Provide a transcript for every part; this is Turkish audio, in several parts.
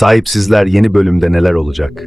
Sahipsizler yeni bölümde neler olacak?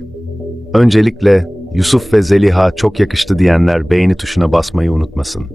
Öncelikle Yusuf ve Zeliha çok yakıştı diyenler beğeni tuşuna basmayı unutmasın.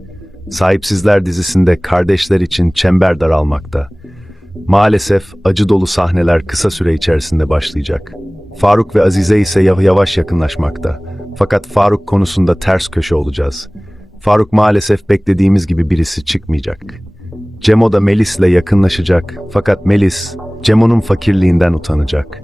Sahipsizler dizisinde kardeşler için çember daralmakta. Maalesef acı dolu sahneler kısa süre içerisinde başlayacak. Faruk ve Azize ise yav- yavaş yakınlaşmakta. Fakat Faruk konusunda ters köşe olacağız. Faruk maalesef beklediğimiz gibi birisi çıkmayacak. Cemo da Melis'le yakınlaşacak fakat Melis, Cemo'nun fakirliğinden utanacak.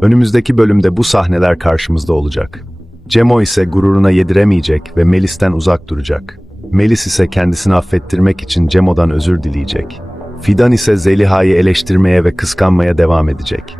Önümüzdeki bölümde bu sahneler karşımızda olacak. Cemo ise gururuna yediremeyecek ve Melis'ten uzak duracak. Melis ise kendisini affettirmek için Cemo'dan özür dileyecek. Fidan ise Zeliha'yı eleştirmeye ve kıskanmaya devam edecek.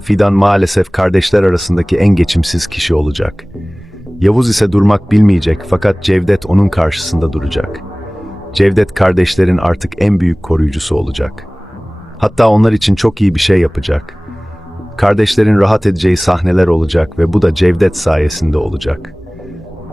Fidan maalesef kardeşler arasındaki en geçimsiz kişi olacak. Yavuz ise durmak bilmeyecek fakat Cevdet onun karşısında duracak. Cevdet kardeşlerin artık en büyük koruyucusu olacak. Hatta onlar için çok iyi bir şey yapacak. Kardeşlerin rahat edeceği sahneler olacak ve bu da Cevdet sayesinde olacak.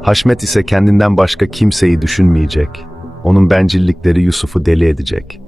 Haşmet ise kendinden başka kimseyi düşünmeyecek. Onun bencillikleri Yusuf'u deli edecek.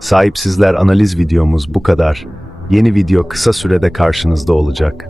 Sahipsizler analiz videomuz bu kadar. Yeni video kısa sürede karşınızda olacak.